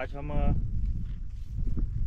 आज हम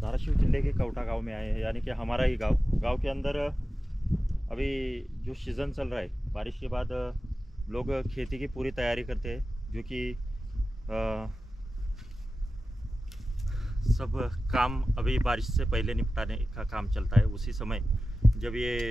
धाराशिव ज़िले के कवटा गाँव में आए हैं, यानी कि हमारा ही गाँव। गाँव के अंदर अभी जो सीज़न चल रहा है, बारिश के बाद लोग खेती की पूरी तैयारी करते हैं, जो कि सब काम अभी बारिश से पहले निपटाने का काम चलता है। उसी समय जब ये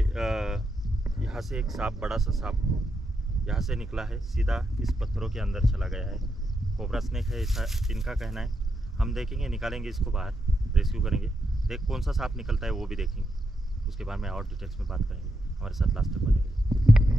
यहाँ से एक सांप, बड़ा सा सांप यहाँ से निकला है, सीधा इस पत्थरों के अंदर चला गया है। कोबरा स्नेक है ऐसा इनका कहना है। हम देखेंगे, निकालेंगे इसको बाहर रेस्क्यू करेंगे। देख कौन सा सांप निकलता है वो भी देखेंगे। उसके बाद में और डिटेल्स में बात करेंगे, हमारे साथ लास्ट तक बने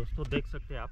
दोस्तों देख सकते हैं आप।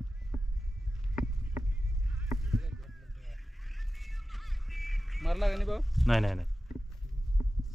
मारला नाही नहीं नहीं नहीं।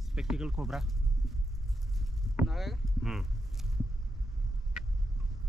Spectacled cobra hmm.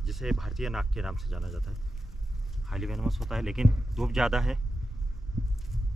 जिसे भारतीय नाग के नाम से जाना जाता है। हाईली वेनमस होता है लेकिन धूप ज़्यादा है।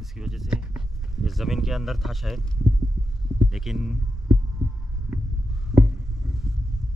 इसकी वजह से ये ज़मीन के अंदर था शायद। लेकिन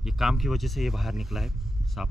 ये काम की वजह से ये बाहर निकला है सांप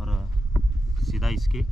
और अ, सीधा इसके,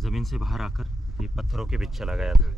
ज़मीन से बाहर आकर ये पत्थरों के बीच चला गया था।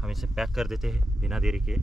हम इसे पैक कर देते हैं बिना देरी के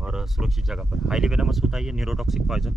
और सुरक्षित जगह पर। हाईली वेनमस होता है ये न्यूरोटॉक्सिक पॉइजन,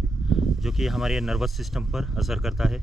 जो कि हमारे नर्वस सिस्टम पर असर करता है।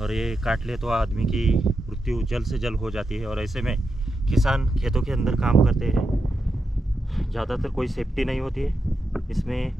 और ये काट ले तो आदमी की मृत्यु जल्द से जल्द हो जाती है और ऐसे में किसान खेतों के अंदर काम करते हैं। ज़्यादातर कोई सेफ्टी नहीं होती है। इसमें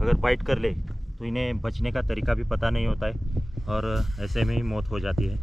अगर बाइट कर ले तो इन्हें बचने का तरीका भी पता नहीं होता है और ऐसे में ही मौत हो जाती है।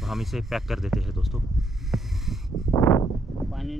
तो हम इसे पैक कर देते हैं दोस्तों। पानी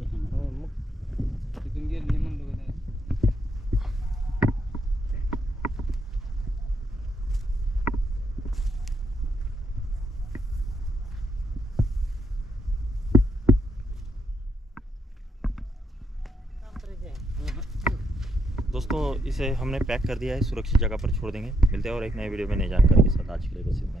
दोस्तों, इसे हमने पैक कर दिया है, सुरक्षित जगह पर छोड़ देंगे। मिलते हैं और एक नए वीडियो में नई जानकारी के साथ। आज के लिए बस इतना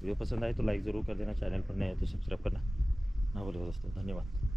वीडियो पसंद आए तो लाइक ज़रूर कर देना, चैनल पर नए तो सब्सक्राइब करना ना बोलो दोस्तों। धन्यवाद।